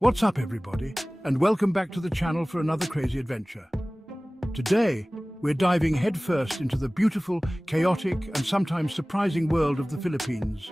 What's up, everybody, and welcome back to the channel for another crazy adventure. Today, we're diving headfirst into the beautiful, chaotic, and sometimes surprising world of the Philippines.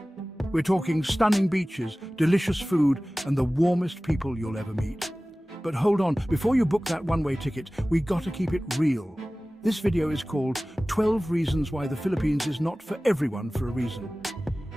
We're talking stunning beaches, delicious food, and the warmest people you'll ever meet. But hold on, before you book that one-way ticket, we gotta keep it real. This video is called 12 Reasons Why the Philippines is Not for Everyone for a Reason.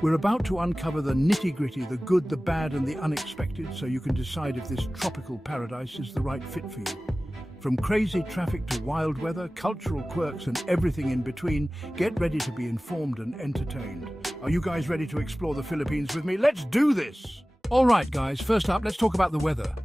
We're about to uncover the nitty-gritty, the good, the bad and the unexpected so you can decide if this tropical paradise is the right fit for you. From crazy traffic to wild weather, cultural quirks and everything in between, get ready to be informed and entertained. Are you guys ready to explore the Philippines with me? Let's do this! All right, guys, first up, let's talk about the weather.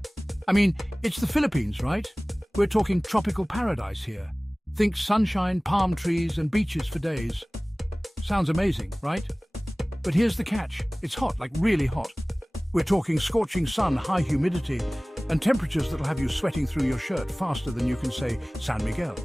I mean, it's the Philippines, right? We're talking tropical paradise here. Think sunshine, palm trees and beaches for days. Sounds amazing, right? But here's the catch. It's hot, like really hot. We're talking scorching sun, high humidity, and temperatures that'll have you sweating through your shirt faster than you can say San Miguel.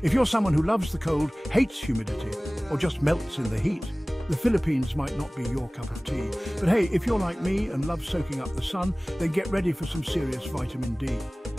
If you're someone who loves the cold, hates humidity, or just melts in the heat, the Philippines might not be your cup of tea. But hey, if you're like me and love soaking up the sun, then get ready for some serious vitamin D.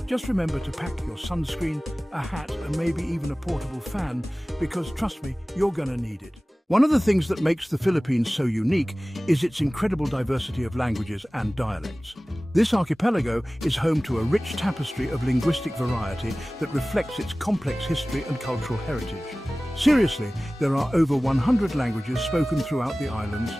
Just remember to pack your sunscreen, a hat, and maybe even a portable fan, because trust me, you're gonna need it. One of the things that makes the Philippines so unique is its incredible diversity of languages and dialects. This archipelago is home to a rich tapestry of linguistic variety that reflects its complex history and cultural heritage. Seriously, there are over 100 languages spoken throughout the islands,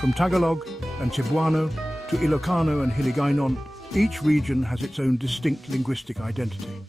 from Tagalog and Cebuano to Ilocano and Hiligaynon. Each region has its own distinct linguistic identity.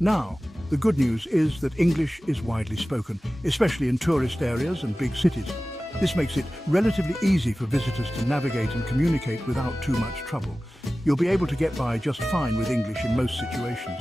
Now, the good news is that English is widely spoken, especially in tourist areas and big cities. This makes it relatively easy for visitors to navigate and communicate without too much trouble. You'll be able to get by just fine with English in most situations.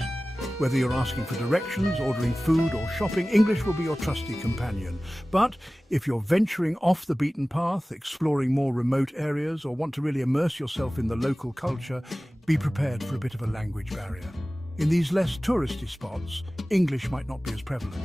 Whether you're asking for directions, ordering food or shopping, English will be your trusty companion. But if you're venturing off the beaten path, exploring more remote areas or want to really immerse yourself in the local culture, be prepared for a bit of a language barrier. In these less touristy spots, English might not be as prevalent.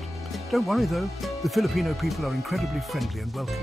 Don't worry though, the Filipino people are incredibly friendly and welcoming.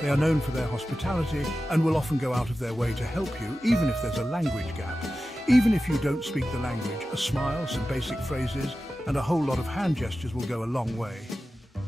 They are known for their hospitality and will often go out of their way to help you, even if there's a language gap. Even if you don't speak the language, a smile, some basic phrases, and a whole lot of hand gestures will go a long way.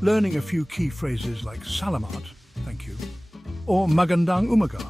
Learning a few key phrases like salamat, thank you, or magandang umaga,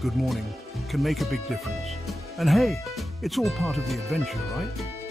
good morning, can make a big difference. And hey, it's all part of the adventure, right?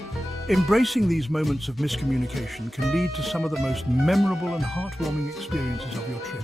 Embracing these moments of miscommunication can lead to some of the most memorable and heartwarming experiences of your trip.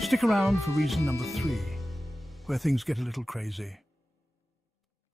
Stick around for reason number three, where things get a little crazy.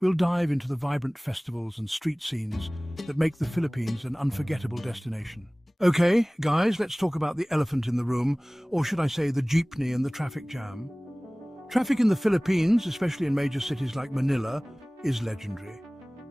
We'll dive into the vibrant festivals and street scenes that make the Philippines an unforgettable destination. Okay, guys, let's talk about the elephant in the room, or should I say the jeepney and the traffic jam. Traffic in the Philippines, especially in major cities like Manila, is legendary.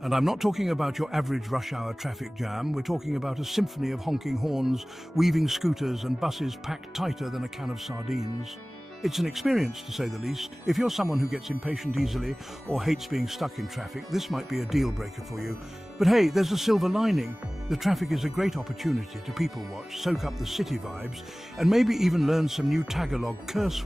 And I'm not talking about your average rush hour traffic jam, we're talking about a symphony of honking horns, weaving scooters and buses packed tighter than a can of sardines. It's an experience, to say the least. If you're someone who gets impatient easily or hates being stuck in traffic, this might be a deal breaker for you. But hey, there's a silver lining. The traffic is a great opportunity to people watch, soak up the city vibes, and maybe even learn some new Tagalog curse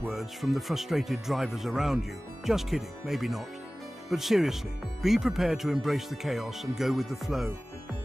words from the frustrated drivers around you. Just kidding, maybe not. But seriously, be prepared to embrace the chaos and go with the flow.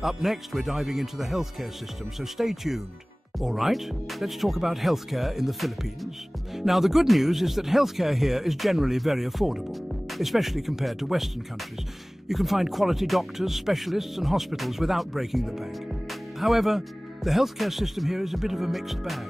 Up next, we're diving into the healthcare system, so stay tuned. All right, let's talk about healthcare in the Philippines. Now, the good news is that healthcare here is generally very affordable, especially compared to Western countries. You can find quality doctors, specialists and hospitals without breaking the bank. However, the healthcare system here is a bit of a mixed bag.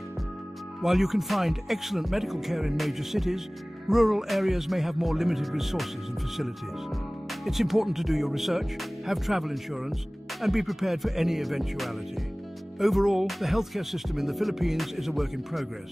While you can find excellent medical care in major cities, rural areas may have more limited resources and facilities. It's important to do your research, have travel insurance, and be prepared for any eventuality. Overall, the healthcare system in the Philippines is a work in progress,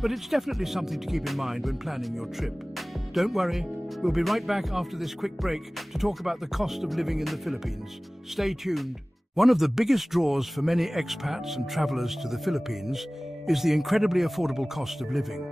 but it's definitely something to keep in mind when planning your trip. Don't worry, we'll be right back after this quick break to talk about the cost of living in the Philippines. Stay tuned. One of the biggest draws for many expats and travelers to the Philippines is the incredibly affordable cost of living.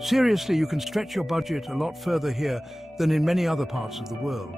Seriously, you can stretch your budget a lot further here than in many other parts of the world.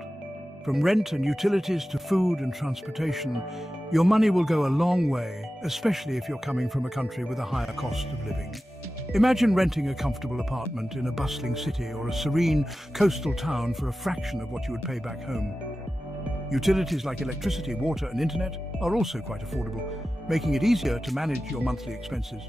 From rent and utilities to food and transportation, your money will go a long way, especially if you're coming from a country with a higher cost of living. Imagine renting a comfortable apartment in a bustling city or a serene coastal town for a fraction of what you would pay back home. Utilities like electricity, water and internet are also quite affordable, making it easier to manage your monthly expenses.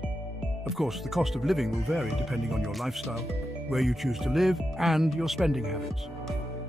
Of course, the cost of living will vary depending on your lifestyle, where you choose to live and your spending habits.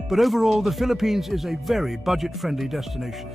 But overall, the Philippines is a very budget-friendly destination.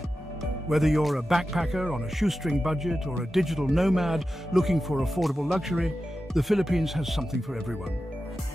Whether you're a backpacker on a shoestring budget or a digital nomad looking for affordable luxury, the Philippines has something for everyone.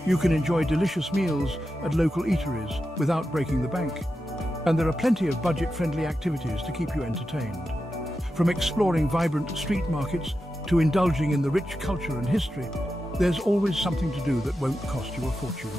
You can enjoy delicious meals at local eateries without breaking the bank. And there are plenty of budget-friendly activities to keep you entertained. From exploring vibrant street markets to indulging in the rich culture and history, there's always something to do that won't cost you a fortune.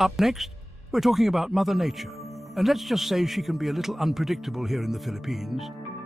Up next, we're talking about Mother Nature. And let's just say she can be a little unpredictable here in the Philippines.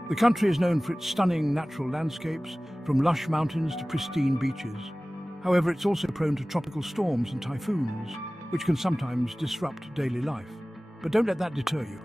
The country is known for its stunning natural landscapes, from lush mountains to pristine beaches. However, it's also prone to tropical storms and typhoons, which can sometimes disrupt daily life. But don't let that deter you.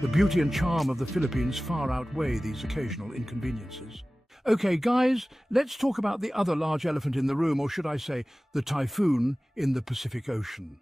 The beauty and charm of the Philippines far outweigh these occasional inconveniences. Okay, guys, let's talk about the other large elephant in the room, or should I say, the typhoon in the Pacific Ocean.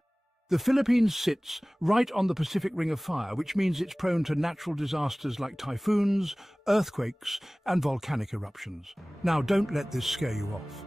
The Philippines sits right on the Pacific Ring of Fire, which means it's prone to natural disasters like typhoons, earthquakes and volcanic eruptions. Now, don't let this scare you off.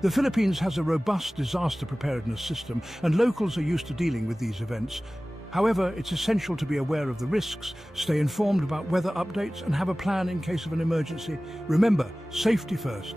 The Philippines has a robust disaster preparedness system and locals are used to dealing with these events. However, it's essential to be aware of the risks, stay informed about weather updates and have a plan in case of an emergency. Remember, safety first.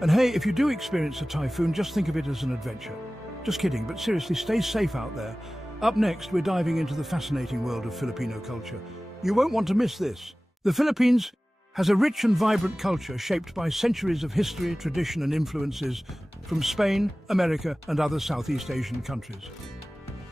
And hey, if you do experience a typhoon, just think of it as an adventure. Just kidding, but seriously, stay safe out there. Up next, we're diving into the fascinating world of Filipino culture. You won't want to miss this. The Philippines has a rich and vibrant culture shaped by centuries of history, tradition and influences from Spain, America and other Southeast Asian countries.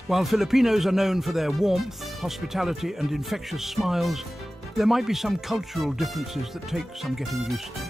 While Filipinos are known for their warmth, hospitality and infectious smiles, there might be some cultural differences that take some getting used to.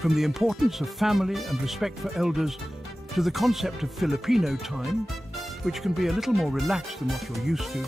From the importance of family and respect for elders to the concept of Filipino time, which can be a little more relaxed than what you're used to,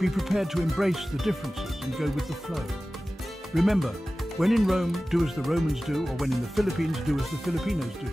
be prepared to embrace the differences and go with the flow. Remember, when in Rome, do as the Romans do, or when in the Philippines, do as the Filipinos do.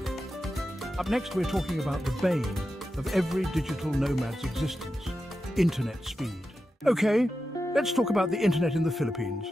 Up next, we're talking about the bane of every digital nomad's existence, internet speed. Okay, let's talk about the internet in the Philippines.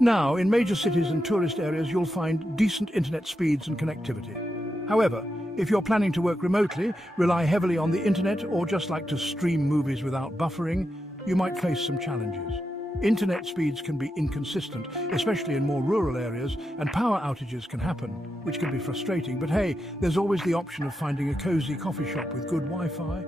Now, in major cities and tourist areas, you'll find decent internet speeds and connectivity. However, if you're planning to work remotely, rely heavily on the internet, or just like to stream movies without buffering, you might face some challenges. Internet speeds can be inconsistent, especially in more rural areas, and power outages can happen, which can be frustrating. But hey, there's always the option of finding a cozy coffee shop with good Wi-Fi,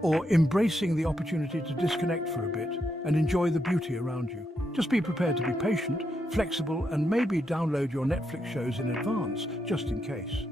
or embracing the opportunity to disconnect for a bit and enjoy the beauty around you. Just be prepared to be patient, flexible, and maybe download your Netflix shows in advance, just in case.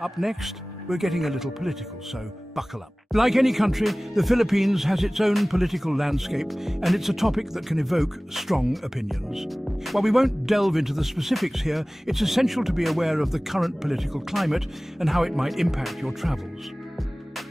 Up next, we're getting a little political, so buckle up. Like any country, the Philippines has its own political landscape, and it's a topic that can evoke strong opinions. While we won't delve into the specifics here, it's essential to be aware of the current political climate and how it might impact your travels.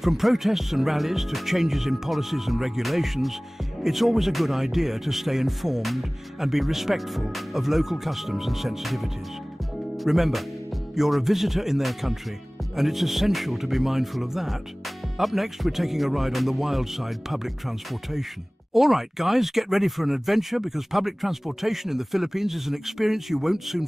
From protests and rallies to changes in policies and regulations, it's always a good idea to stay informed and be respectful of local customs and sensitivities. Remember, you're a visitor in their country, and it's essential to be mindful of that. Up next, we're taking a ride on the wild side public transportation. All right, guys, get ready for an adventure because public transportation in the Philippines is an experience you won't soon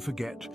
forget.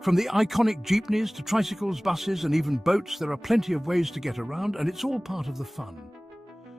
From the iconic jeepneys to tricycles, buses and even boats, there are plenty of ways to get around and it's all part of the fun.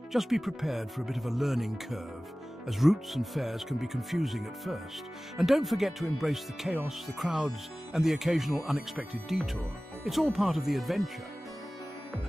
Just be prepared for a bit of a learning curve as routes and fares can be confusing at first. And don't forget to embrace the chaos, the crowds, and the occasional unexpected detour. It's all part of the adventure.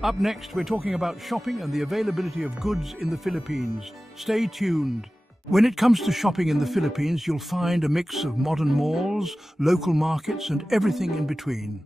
Up next, we're talking about shopping and the availability of goods in the Philippines. Stay tuned. When it comes to shopping in the Philippines, you'll find a mix of modern malls, local markets, and everything in between.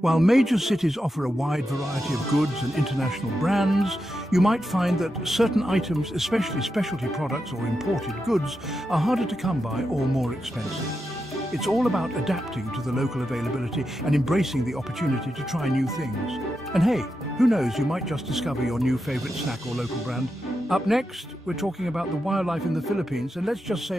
While major cities offer a wide variety of goods and international brands, you might find that certain items, especially specialty products or imported goods, are harder to come by or more expensive. It's all about adapting to the local availability and embracing the opportunity to try new things. And hey, who knows, you might just discover your new favourite snack or local brand. Up next, we're talking about the wildlife in the Philippines, and let's just say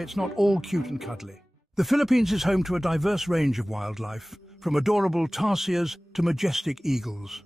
it's not all cute and cuddly. The Philippines is home to a diverse range of wildlife, from adorable tarsiers to majestic eagles.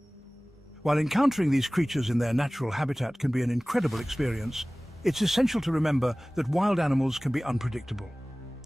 While encountering these creatures in their natural habitat can be an incredible experience, it's essential to remember that wild animals can be unpredictable.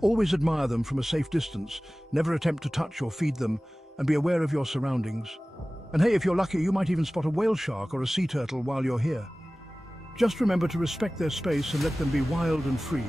Always admire them from a safe distance, never attempt to touch or feed them, and be aware of your surroundings. And hey, if you're lucky, you might even spot a whale shark or a sea turtle while you're here. Just remember to respect their space and let them be wild and free.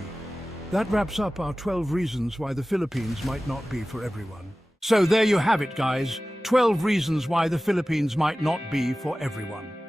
That wraps up our 12 reasons why the Philippines might not be for everyone. So there you have it, guys. 12 reasons why the Philippines might not be for everyone.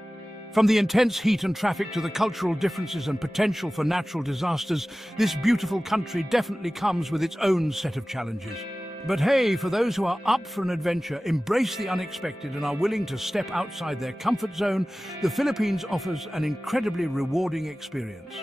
From the intense heat and traffic to the cultural differences and potential for natural disasters, this beautiful country definitely comes with its own set of challenges. But hey, for those who are up for an adventure, embrace the unexpected and are willing to step outside their comfort zone, the Philippines offers an incredibly rewarding experience.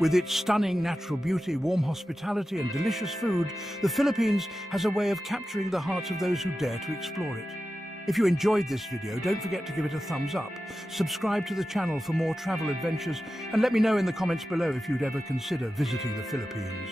With its stunning natural beauty, warm hospitality and delicious food, the Philippines has a way of capturing the hearts of those who dare to explore it. If you enjoyed this video, don't forget to give it a thumbs up, subscribe to the channel for more travel adventures, and let me know in the comments below if you'd ever consider visiting the Philippines.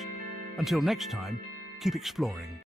Until next time, keep exploring.